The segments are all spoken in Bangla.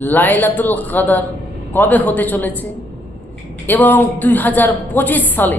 লাইলাতুল কাদার কবে হতে চলেছে? এবং দুই হাজার পঁচিশ সালে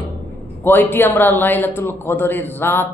কয়টি আমরা লাইলাতুল কদরের রাত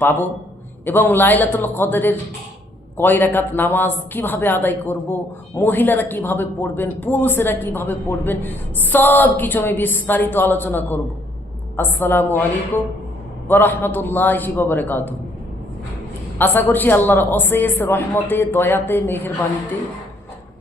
পাব? এবং লাইলাতুল কদরের কয় রাকাত নামাজ কীভাবে আদায় করব? মহিলারা কীভাবে পড়বেন? পুরুষেরা কীভাবে পড়বেন? সব কিছু আমি বিস্তারিত আলোচনা করব। আসসালামু আলাইকুম ওরহমতুল্লাহি বাবরকাত আশা করছি আল্লাহর অশেষ রহমতে, দয়াতে, মেহেরবানিতে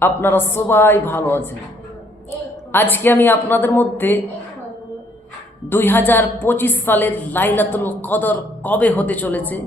আপনারা সবাই ভালো আছেন। আজকে আমি আপনাদের মধ্যে দুই হাজার পঁচিশ সালের লাইলাতুল কদর কবে হতে চলেছে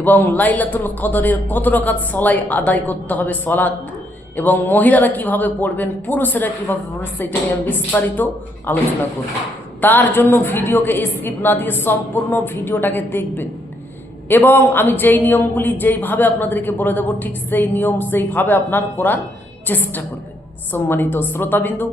এবং লাইলাতুল কদরের কত রকাত সলাই আদায় করতে হবে সলাৎ এবং মহিলারা কীভাবে পড়বেন, পুরুষেরা কীভাবে পড়বেন, সেটা নিয়ে আমি বিস্তারিত আলোচনা করব। তার জন্য ভিডিওকে স্কিপ না দিয়ে সম্পূর্ণ ভিডিওটাকে দেখবেন। এবং আমি যেই নিয়মগুলি যেইভাবে আপনাদেরকে বলে দেবো, ঠিক সেই নিয়ম সেইভাবে আপনার করার চেষ্টা করবেন সম্মানিত শ্রোতাবিন্দু,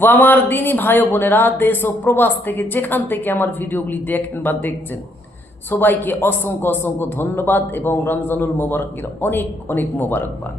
ও আমার দিনী ভাই বোনেরা, দেশ ও প্রবাস থেকে যেখান থেকে আমার ভিডিওগুলি দেখেন বা দেখছেন, সবাইকে অসংখ্য অসংখ্য ধন্যবাদ এবং রমজানুল মোবারকের অনেক অনেক মোবারকবাদ।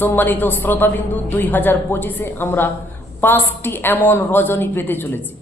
সম্মানিত শ্রোতাবিন্দু, দুই হাজার পঁচিশে আমরা পাঁচটি এমন রজনী পেতে চলেছি।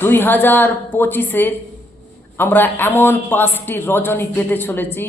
দুই হাজার পঁচিশের আমরা এমন পাঁচটি রজনী পেতে চলেছি,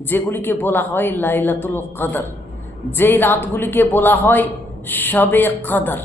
যেগুলিকে বলা হয় লাইলাতুল কদর। যেই রাতগুলিকে বলা হয় সবে কদর,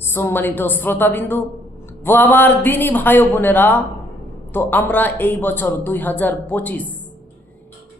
সম্মানিত শ্রোতাবিন্দু, ও আমার দিনী ভাই বোনেরা, তো আমরা এই বছর দুই হাজার পঁচিশ,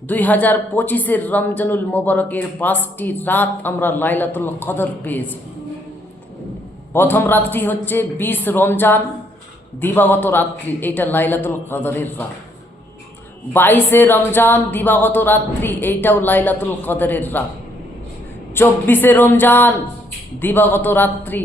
দুই হাজার পঁচিশের রমজানুল মোবারকের পাঁচটি রাত আমরা লাইলাতুল কদর পেয়েছি। প্রথম রাতটি হচ্ছে বিশ রমজান, দিবাগত রাত্রি, এইটা লাইলাতুল কদরের রাত। বাইশে রমজান, দিবাগত রাত্রি, এইটাও লাইলাতুল কদরের রাত। চব্বিশে রমজান, দিবাগত রাত্রি,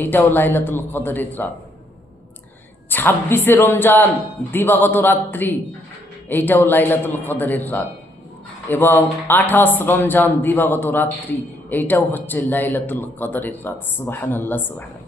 এইটাও লাইলাতুল কদরের রাত। ছাব্বিশে রমজান, দিবাগত রাত্রি, এইটাও লাইলাতুল কদরের রাত। এবং আঠাশ রমজান, দিবাগত রাত্রি, এইটাও হচ্ছে লাইলাতুল কদরের রাত। সুবাহান আল্লাহ সুবাহান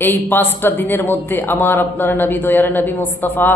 এই পাঁচটা দিনের মধ্যে আমার আপনার নবী, দয়ার নবী মুস্তাফা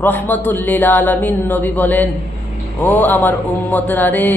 রহমতুল্লিল আলমিন নবী বলেন, ও আমার উম্মতরা রে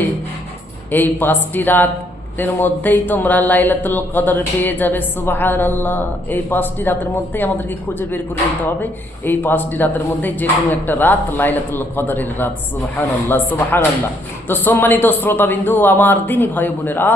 এই পাঁচটি রাতের মধ্যেই তোমরা লাইলাতুল কদর পেয়ে যাবে সুবাহান আল্লাহ এই পাঁচটি রাতের মধ্যেই আমাদেরকে খুঁজে বের করে নিতে হবে। এই পাঁচটি রাতের মধ্যে যে কোনো একটা রাত লাইলাতুল কদরের রাত সুবাহান আল্লাহ সুবাহান আল্লাহ তো সম্মানিত শ্রোতাবিন্দু, আমার দিনী ভাই বোনেরা,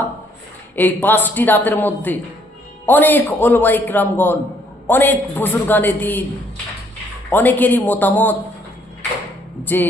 এই পাঁচটি রাতের মধ্যে অনেক ওলমাইক রামগণ অনেক বুজুর্গানে দিন, অনেকেরই মতামত যে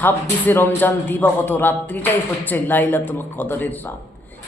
ছাব্বিশে রমজান দিবাগত রাত্রিটাই হচ্ছে লাইলাতুল কদরের রাত।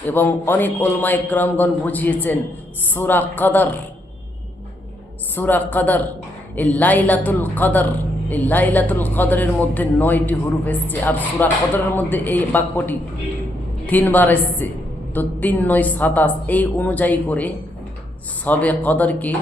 এবং অনেক ওলমা একরামগণ বুঝিয়েছেন, সুরা কাদার সুরা কাদার, এই লাইলাতুল কাদার, এই লাইলাতুল কদরের মধ্যে নয়টি হুরুফ এসছে। আর সুরা কদরের মধ্যে এই বাক্যটি তিনবার এসছে। তো তিন, নয়, সাতাশ এই অনুযায়ী করে সবে কদরকে,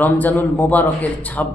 রমজানুল মোবারকের ছাব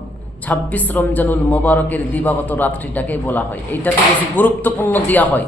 ছাব্বিশ রমজানুল মোবারকের দিবাগত রাত্রিটাকে বলা হয়। এইটাকে বেশি গুরুত্বপূর্ণ দেওয়া হয়।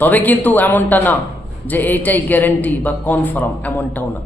তবে কিন্তু এমনটা না যে এইটাই গ্যারেন্টি বা কনফার্ম এমনটাও না।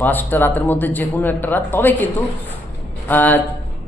পাঁচটা রাতের মধ্যে যে কোনো একটা রাত। তবে কিন্তু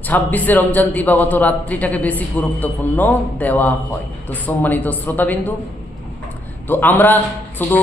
ছাব্বিশে রমজান দিবাগত রাত্রিটাকে বেশি গুরুত্বপূর্ণ দেওয়া হয়। তো সম্মানিত শ্রোতাবিন্দু, তো আমরা শুধু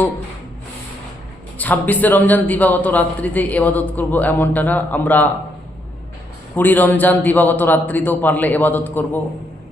ছাব্বিশে রমজান দিবাগত রাত্রিতে এবাদত করব এমনটা না। আমরা কুড়ি রমজান দিবাগত রাত্রিতেও পারলে এবাদত করব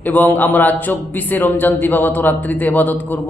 এবং আমরা চব্বিশে রমজান দিবাগত রাত্রিতে এবাদত করব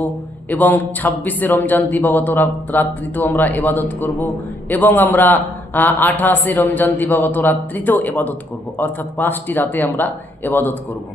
এবং ছাব্বিশে রমজান দিবাগত রাত্রিতেও আমরা এবাদত করব এবং আমরা আঠাশে রমজান দিবাগত রাত্রিতেও এবাদত করব। অর্থাৎ পাঁচটি রাতে আমরা এবাদত করব।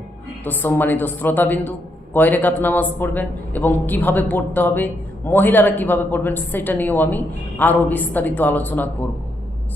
তো সম্মানিত শ্রোতাবিন্দু, কয় রেখাত নামাজ পড়বেন এবং কীভাবে পড়তে হবে, মহিলারা কীভাবে পড়বেন সেটা নিয়েও আমি আরও বিস্তারিত আলোচনা করব।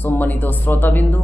সম্মানিত শ্রোতাবিন্দু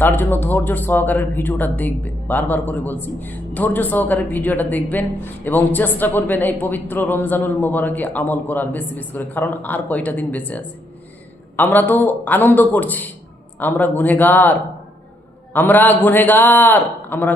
তার জন্য ধৈর্য সহকারের ভিডিওটা দেখবেন বারবার করে বলছি, ধৈর্য সহকারে ভিডিওটা দেখবেন এবং চেষ্টা করবেন এই পবিত্র রমজানুল মোবারকে আমল করার বেশি বেশি করে, কারণ আর কয়টা দিন বেঁচে আছে। আমরা তো আনন্দ করছি, আমরা গুনেগার আমরা গুনেগার আমরা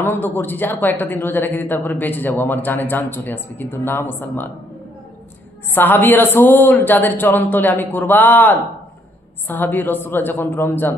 আনন্দ করছি যে আর কয়েকটা দিন রোজা রেখে দিই তারপরে বেঁচে যাব, আমার জানে যান চলে আসবে, কিন্তু না মুসলমান। সাহাবি রসুল যাদের চরণ তলে আমি কোরবান, সাহাবি রসুলরা যখন রমজান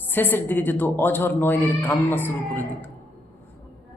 শেষের দিকে যেত অঝর নয়নের কান্না শুরু করে দিত।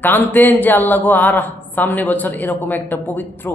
কানতেন যে আল্লাহ গো, আর সামনে বছর এরকম একটা পবিত্র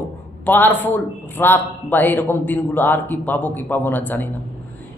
পাওয়ারফুল রাত বা এরকম দিনগুলো আর কি পাবো কি পাবো না জানি না।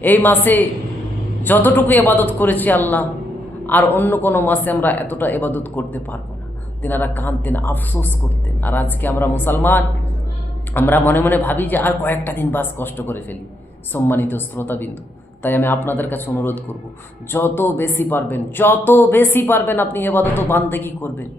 এই মাসে যতটুকু এবাদত করেছি আল্লাহ, আর অন্য কোনো মাসে আমরা এতটা এবাদত করতে পারব না। তেনারা কাঁদতেন, আফসোস করতেন। আর আজকে আমরা মুসলমান, আমরা মনে মনে ভাবি যে আর কয়েকটা দিন বাস কষ্ট করে ফেলি। সম্মানিত শ্রোতাবিন্দু তাই আমি আপনাদের কাছে অনুরোধ করব, যত বেশি পারবেন, যত বেশি পারবেন আপনি এবাদত বান্দেগি করবেন,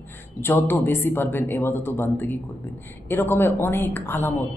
যত বেশি পারবেন এবাদত বান্দেগি করবেন। এরকমের অনেক আলামত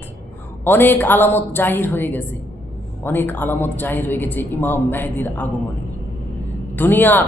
অনেক আলামত জাহির হয়ে গেছে, অনেক আলামত জাহির হয়ে গেছে ইমাম মেহেদির আগমনে। দুনিয়ার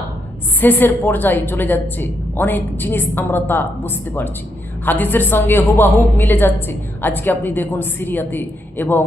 শেষের পর্যায়ে চলে যাচ্ছে, অনেক জিনিস আমরা তা বুঝতে পারছি। হাদিসের সঙ্গে হুবাহুব মিলে যাচ্ছে আজকে আপনি দেখুন সিরিয়াতে এবং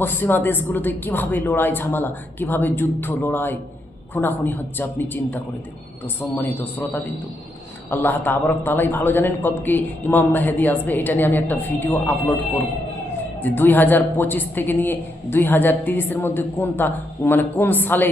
পশ্চিমা দেশগুলোতে কীভাবে লড়াই ঝামেলা, কীভাবে যুদ্ধ, লড়াই খুনাখুনি হচ্ছে আপনি চিন্তা করে দেখুন। তো সম্মানিত শ্রোতা বিন্দু, আল্লাহ তাবারক তালাই ভালো জানেন কবকে ইমাম মেহেদি আসবে, এটা নিয়ে আমি একটা ভিডিও আপলোড করব। যে দুই হাজার পঁচিশ থেকে নিয়ে দুই হাজার তিরিশের মধ্যে কোন তা মানে কোন সালে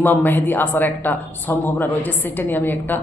ইমাম মেহেদি আসার একটা সম্ভাবনা রয়েছে, সেটা নিয়ে আমি একটা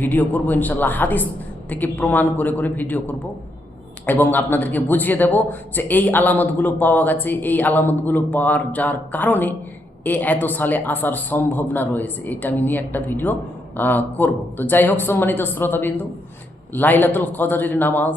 ভিডিও করব ইনশাল্লাহ হাদিস থেকে প্রমাণ করে করে ভিডিও করব। এবং আপনাদেরকে বুঝিয়ে দেব যে এই আলামতগুলো পাওয়া গেছে, এই আলামতগুলো পাওয়ার যার কারণে এ এত সালে আসার সম্ভাবনা রয়েছে। এটা আমি নিয়ে একটা ভিডিও করব। তো যাই হোক, সম্মানিত শ্রোতাবিন্দু, লাইলাতুল কদরের নামাজ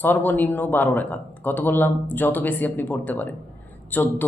সর্বনিম্ন বারো রেখাত। কত বললাম? যত বেশি আপনি পড়তে পারেন। চোদ্দ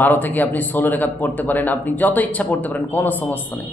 বারো থেকে আপনি ষোলো রেখাত পড়তে পারেন। আপনি যত ইচ্ছা পড়তে পারেন, কোনো সমস্যা নেই।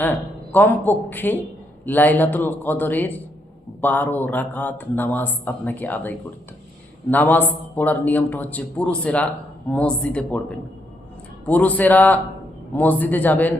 হ্যাঁ কমপক্ষে লাইলাতুল কদরের বারো রাকাত নামাজ আপনাকে আদায় করতে। নামাজ পড়ার নিয়মটা হচ্ছে পুরুষেরা মসজিদে পড়বেন। পুরুষেরা মসজিদে যাবেন,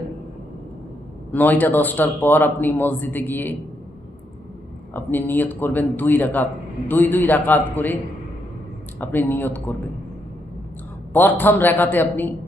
নয়টা, দশটার পর আপনি মসজিদে গিয়ে আপনি নিয়ত করবেন দুই রাকাত। দুই দুই রাকাত করে আপনি নিয়ত করবেন। প্রথম রেখাতে আপনি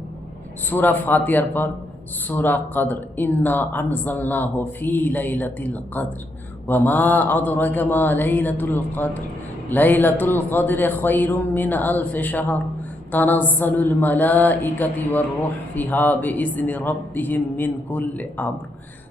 সুরা ফাতিয়ার পর সুরা কদর। ইন্না আনজালনাহ ফি লাইলাতিল কদর। ওয়া মা আদরাকা মা লাইলাতুল কদর। লাইলাতুল কদর খায়রুম মিন আলফ শাহর। তানাজ্জালুল মালাইকাতু ওয়ার রূহ ফিহা বিইذن রাব্বিহিম মিন কুল্লি আমর।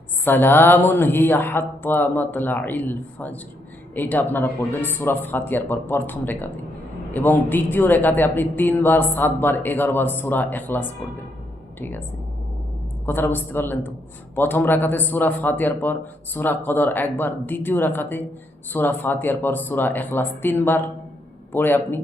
সালামুন হিয়া হাত্তা মাতলাইল ফজর। এইটা আপনারা পড়বেন সূরা ফাতিয়ার পর প্রথম রেখাতে। এবং দ্বিতীয় রেখাতে আপনি তিনবার, সাতবার, এগারোবার সুরা এখলাস পড়বেন। ঠিক আছে? কথাটা বুঝতে পারলেন তো? প্রথম রাখাতে সুরা ফাতিয়ার পর সুরা কদর একবার, দ্বিতীয় রাখাতে সুরা ফাতিয়ার পর সুরা এখলাস তিনবার পড়ে আপনি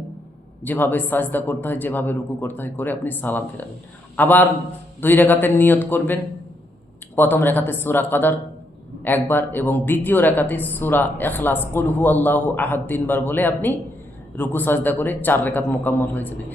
যেভাবে সাজদা করতে হয়, যেভাবে রুকু করতে হয়, করে আপনি সালাম ফেরাবেন আবার দুই রেখাতে নিয়ত করবেন, প্রথম রেখাতে সুরা কাদার একবার এবং দ্বিতীয় রেখাতে সুরা এখলাস কুলহু আল্লাহ আহাদ তিনবার বলে আপনি রুকু সাজদা করে চার রেখাত মোকাম্মল হয়ে যাবে।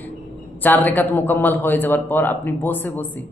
চার রেখাত মোকাম্মল হয়ে যাওয়ার পর আপনি বসে বসে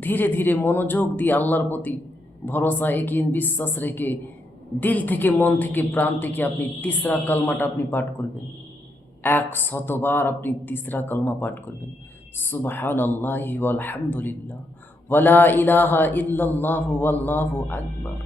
ধীরে ধীরে মনোযোগ দিয়ে আল্লাহর প্রতি ভরসা একিন বিশ্বাস রেখে দিল থেকে মন থেকে প্রাণ থেকে আপনি তিসরা কালমাটা আপনি পাঠ করবেন। এক শতবার আপনি তিসরা কালমা পাঠ করবেন। সুবহান আল্লাহ আলহামদুলিল্লাহ ওয়ালা ইলাহা ইল্লাল্লাহ ওয়াল্লাহু আকবার।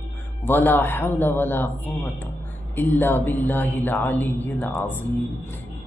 ওয়ালা হাওলা ওয়ালা কুওয়াতা ইল্লা বিল্লাহিল আলিয়্যিল আযীম।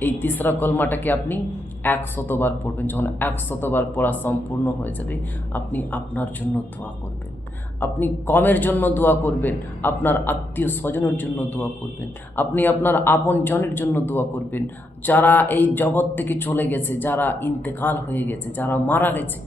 এই তিসরা কলমাটাকে আপনি একশতবার পড়বেন, যখন একশতবার পড়া সম্পূর্ণ হয়ে যাবে, আপনি আপনার জন্য দোয়া করবেন। আপনি কমের জন্য দোয়া করবেন, আপনার আত্মীয় স্বজনের জন্য দোয়া করবেন, আপনি আপনার আপন জনের জন্য দোয়া করবেন। যারা এই জগৎ থেকে চলে গেছে, যারা ইন্তেকাল হয়ে গেছে, যারা মারা গেছে,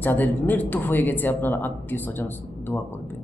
যাদের মৃত্যু হয়ে গেছে, আপনার আত্মীয় স্বজন দোয়া করবেন।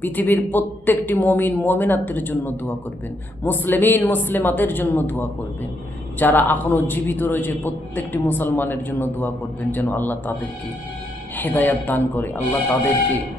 পৃথিবীর প্রত্যেকটি মমিন মমিনাতের জন্য দোয়া করবেন, মুসলিমিন মুসলিমাতের জন্য দোয়া করবেন, যারা এখনও জীবিত রয়েছে প্রত্যেকটি মুসলমানের জন্য দোয়া করবেন যেন আল্লাহ তাদেরকে হেদায়াত দান করে, আল্লাহ তাদেরকে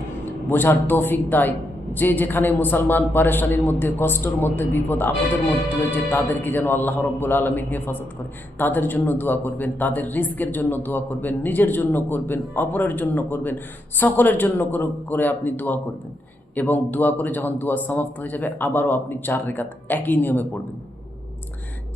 বোঝার তৌফিক দেয়। যে যেখানে মুসলমান পারেশানির মধ্যে, কষ্টের মধ্যে, বিপদ, আপদের মধ্যে রয়েছে, তাদেরকে যেন আল্লাহ রব্বুল আলমিন হেফাজত করে। তাদের জন্য দোয়া করবেন, তাদের রিস্কের জন্য দোয়া করবেন, নিজের জন্য করবেন, অপরের জন্য করবেন, সকলের জন্য করে- করে আপনি দোয়া করবেন। এবং দোয়া করে যখন দোয়া সমাপ্ত হয়ে যাবে, আবারও আপনি চার রেখাত একই নিয়মে পড়বেন।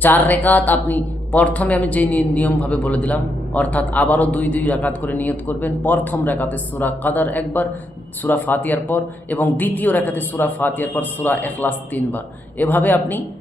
চার রেখাত আপনি প্রথমে আমি নি- নিয়মভাবে বলে দিলাম, অর্থাৎ আবারও দুই দুই রেখাত করে নিয়ত করবেন। প্রথম রেখাতে সুরা কাদার একবার, সুরা ফাতিয়ার পর এবং দ্বিতীয় রেখাতে সুরা ফাতিয়ার পর সুরা এখলাস তিনবার। এভাবে আপনি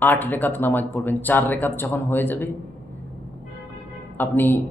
আট রেখাত নামাজ পড়বেন। চার রেখাত যখন হয়ে যাবে, আপনি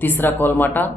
তিসরা কলমাটা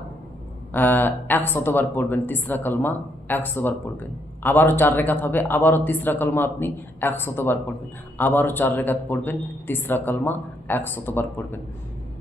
একশতবার পড়বেন। তিসরা কলমা একশোবার পড়বেন। আবারও চার রেখাত হবে, আবারও তিসরা কলমা আপনি একশতবার পড়বেন। আবারও চার রেখাত পড়বেন, তিসরা কলমা একশতবার পড়বেন।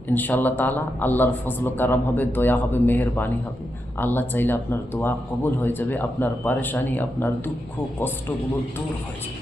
ইনশাআল্লাহ তাআলা আল্লাহর ফজল কারাম হবে, দয়া হবে, মেহেরবানি হবে। আল্লাহ চাইলে আপনার দোয়া কবুল হয়ে যাবে, আপনার পারেশানি, আপনার দুঃখ, কষ্টগুলো দূর হয়ে যাবে।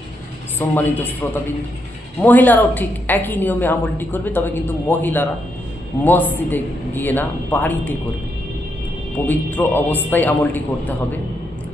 সম্মানিত শ্রোতাবিন্দু মহিলারাও ঠিক একই নিয়মে আমলটি করবে, তবে কিন্তু মহিলারা মসজিদে গিয়ে না, বাড়িতে করবে। পবিত্র অবস্থায় আমলটি করতে হবে,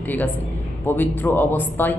ঠিক আছে? পবিত্র অবস্থায়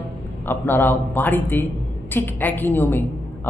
আপনারা বাড়িতে ঠিক একই নিয়মে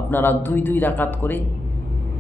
আপনারা দুই দুই রাকাত করে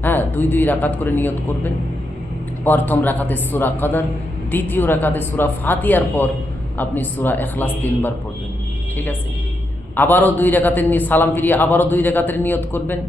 হ্যাঁ দুই দুই রাকাত করে নিয়ত করবেন। প্রথম রাকাতে সুরা কাদার, দ্বিতীয় রাকাতে সুরা ফাতিয়ার পর আপনি সুরা এখলাস তিনবার পড়বেন, ঠিক আছে? আবারও দুই রেখাতের নিয়ে সালাম ফিরিয়ে আবারও দুই রেখাতের নিয়ত করবেন।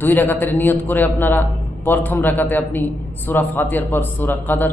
দুই রেখাতের নিয়ত করে আপনারা প্রথম রাকাতে আপনি সুরা ফাতিয়ার পর সুরা কাদার,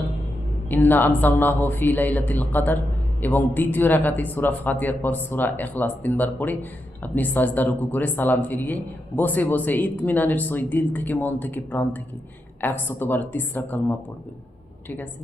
ইন্না আনসালনাহ ফি লাইলাতিল কাদার এবং দ্বিতীয় রাকাতে সুরা ফাতিয়ার পর সুরা এখলাস তিনবার পড়ে আপনি সাজদা রুকু করে সালাম ফিরিয়ে বসে বসে ইতমিনানের সই দিল থেকে, মন থেকে, প্রাণ থেকে একশতবার তিসরা কলমা পড়বেন। ঠিক আছে?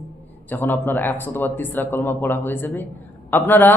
যখন আপনার একশতবার তিসরা কলমা পড়া হয়ে যাবে, আপনারা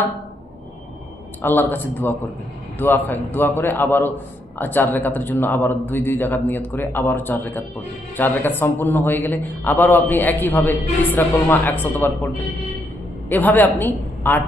আল্লাহর কাছে দোয়া করবেন। দোয়া দোয়া করে আবারও চার রেখাতের জন্য আবারও দুই দুই রেখাত নিয়ত করে আবারও চার রেখাত পড়বেন। চার রেখাত সম্পূর্ণ হয়ে গেলে আবারও আপনি একইভাবে তিসরা কলমা একশতবার পড়বেন। এভাবে আপনি আট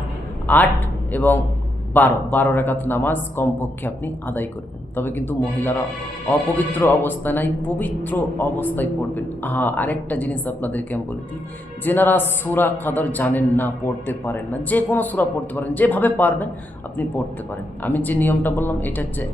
আট এবং বারো। বারো রেখাত নামাজ কমপক্ষে আপনি আদায় করবেন। তবে কিন্তু মহিলারা অপবিত্র অবস্থায় নাই পবিত্র অবস্থায় পড়বেন। হ্যাঁ আরেকটা জিনিস আপনাদেরকে আমি বলে দিই। যেনারা সুরা খাদর জানেন না, পড়তে পারেন না, যে কোনো সুরা পড়তে পারেন, যেভাবে পারবেন আপনি পড়তে পারেন। আমি যে নিয়মটা বললাম, এটা হচ্ছে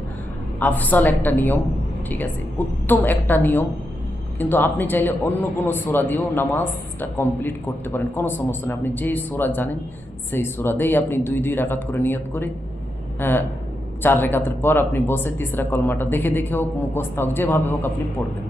আফসাল একটা নিয়ম, ঠিক আছে? উত্তম একটা নিয়ম কিন্তু আপনি চাইলে অন্য কোনো সোরা দিয়েও নামাজটা কমপ্লিট করতে পারেন। কোনো সমস্যা নেই। আপনি যেই সোরা জানেন, সেই সোরা দিয়েই আপনি দুই দুই রাকাত করে নিয়ত করে হ্যাঁ চার রেখাতের পর আপনি বসে তিসরা কলমাটা দেখে দেখে হোক, মুখস্থ হোক, যেভাবে হোক আপনি পড়বেন।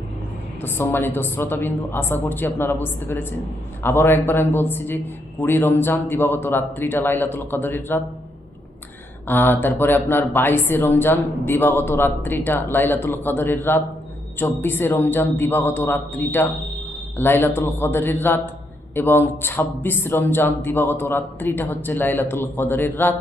তো সম্মানিত শ্রোতাবিন্দু, আশা করছি আপনারা বুঝতে পেরেছেন। আবারও একবার আমি বলছি যে কুড়ি রমজান, দিবাগত রাত্রিটা লাইলাতুল কদরের রাত। তারপরে আপনার বাইশে রমজান, দিবাগত রাত্রিটা লাইলাতুল কদরের রাত। চব্বিশে রমজান দিবাগত রাত্রিটা লাইলাতুল কদরের রাত এবং ছাব্বিশ রমজান দিবাগত রাত্রিটা হচ্ছে লাইলাতুল কদরের রাত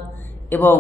এবং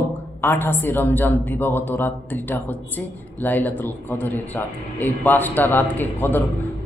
আঠাশে রমজান দিবাগত রাত্রিটা হচ্ছে লাইলাতুল কদরের রাত। এই পাঁচটা রাতকে কদর,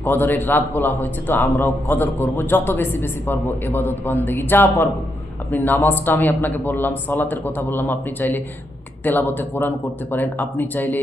কদরের রাত বলা হয়েছে, তো আমরাও কদর করব। যত বেশি বেশি পারব, এবাদত বান্দেগি যা পারব। আপনি নামাজটা আমি আপনাকে বললাম, সলাতের কথা বললাম, আপনি চাইলে তেলাবতে কোরআন করতে পারেন, আপনি চাইলে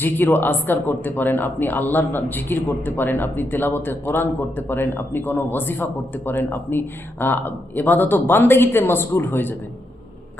জিকির ও আজকার করতে পারেন, আপনি আল্লাহর জিকির করতে পারেন, আপনি তেলাবতে কোরআন করতে পারেন, আপনি কোনো ওয়াজিফা করতে পারেন, আপনি এবাদত বান্দেগিতে মশগুল হয়ে যাবে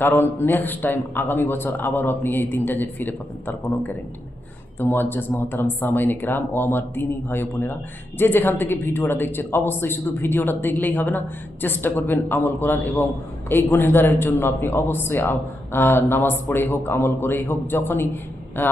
কারণ নেক্সট টাইম আগামী বছর আবারও আপনি এই তিনটা যে ফিরে পাবেন, তার কোনো গ্যারেন্টি নেই। তো মোয়াজ্জাজ মহতারাম সামাইনে কেরাম ও আমার দিনই ভাই বোনেরা, যে যেখান থেকে ভিডিওটা দেখছেন, অবশ্যই শুধু ভিডিওটা দেখলেই হবে না, চেষ্টা করবেন আমল করার এবং এই গুনহেগারের জন্য আপনি অবশ্যই নামাজ পড়েই হোক, আমল করেই হোক, যখনই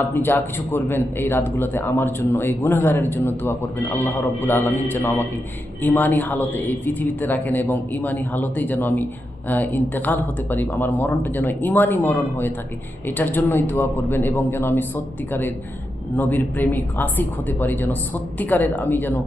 আপনি যা কিছু করবেন এই রাতগুলোতে আমার জন্য, এই গুনহেগারের জন্য দোয়া করবেন। আল্লাহ রব্বুল আলমিন যেন আমাকে ইমানি হালতে এই পৃথিবীতে রাখেন এবং ইমানি হালতেই যেন আমি ইন্তেকাল হতে পারি, আমার মরণটা যেন ইমানি মরণ হয়ে থাকে, এটার জন্যই দোয়া করবেন এবং যেন আমি সত্যিকারের নবীর প্রেমিক আশিক হতে পারি, যেন সত্যিকারের আমি যেন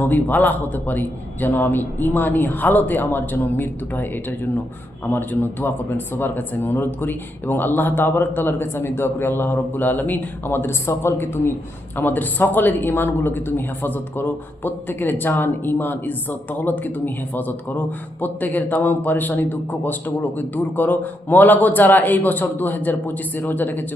নবীওয়ালা হতে পারি, যেন আমি ইমানি হালতে আমার যেন মৃত্যুটা হয়, এটার জন্য আমার জন্য দোয়া করবেন। সবার কাছে আমি অনুরোধ করি এবং আল্লাহ তাবারক তালার কাছে আমি দোয়া করি, আল্লাহ রব্বুল আলমিন আমাদের সকলকে তুমি, আমাদের সকলের ইমানগুলোকে তুমি হেফাজত করো, প্রত্যেকের জান ইমান ইজ্জত, তহলতকে তুমি হেফাজত করো, প্রত্যেকের তাম পরেশানি, দুঃখ, কষ্টগুলোকে দূর করো। মৌলাগো যারা এই বছর দু হাজার পঁচিশে রোজা রেখেছে,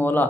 মৌলা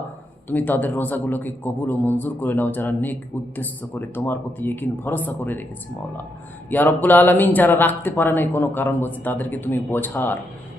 তুমি তাদের রোজাগুলোকে কবুল ও মঞ্জুর করে নাও যারা নেক উদ্দেশ্য করে তোমার প্রতি একিন ভরসা করে রেখেছে, মাওলা। ইয়া রব্বুল আলমিন, যারা রাখতে পারে নাই কোনো কারণ বলছে, তাদেরকে তুমি বোঝার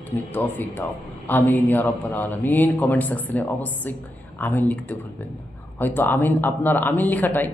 তুমি তৌফিক দাও। আমিন, ইয়া রব্বুল আলমিন। কমেন্ট সেকশনে অবশ্যই আমিন লিখতে ভুলবেন না। হয়তো আমিন, আপনার আমিন লেখাটাই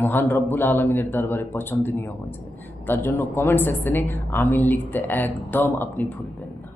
মহান রব্বুল আলমিনের দরবারে পছন্দনীয় হয়ে যাবে। তার জন্য কমেন্ট সেকশনে আমিন লিখতে একদম আপনি ভুলবেন না।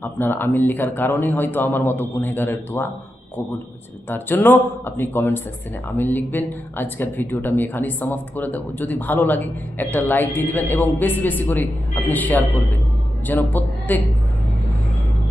আপনার আমিন লেখার কারণেই হয়তো আমার মতো গুনেগারের দোয়া কবুল হয়ে তার জন্য আপনি কমেন্ট সেকশনে আমিন লিখবেন। আজকের ভিডিওটা আমি এখানেই সমাপ্ত করে দেবো। যদি ভালো লাগে, একটা লাইক দিয়ে দিবেন এবং বেশি বেশি করে আপনি শেয়ার করবেন। যেন প্রত্যেক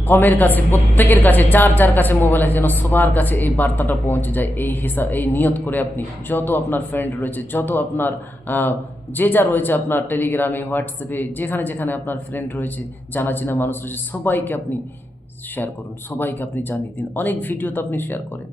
কমের কাছে, প্রত্যেকের কাছে, যার যার কাছে মোবাইল আছে, যেন সবার কাছে এই বার্তাটা পৌঁছে যায়। এই হিসাব এই নিয়ত করে আপনি যত আপনার ফ্রেন্ড রয়েছে, যত আপনার যে যা রয়েছে আপনার টেলিগ্রামে হোয়াটসঅ্যাপে যেখানে যেখানে আপনার ফ্রেন্ড রয়েছে জানা চেনা মানুষ রয়েছে, সবাইকে আপনি শেয়ার করুন। সবাইকে আপনি জানিয়ে দিন। অনেক ভিডিও তো আপনি শেয়ার করেন।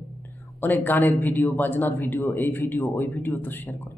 অনেক গানের ভিডিও বাজনার ভিডিও এই ভিডিও ওই ভিডিও তো শেয়ার করেন।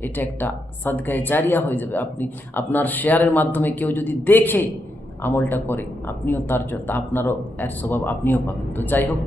এটা একটা সাদগায়ে জারিয়া হয়ে যাবে। আপনি আপনার শেয়ারের মাধ্যমে কেউ যদি দেখে আমলটা করে, আপনিও তার জ- তা আপনারও এর স্বভাব আপনিও পাবেন। তো যাই হোক,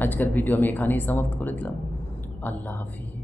আজকের ভিডিও আমি এখানেই সমাপ্ত করে দিলাম। আল্লাহ হাফিজ।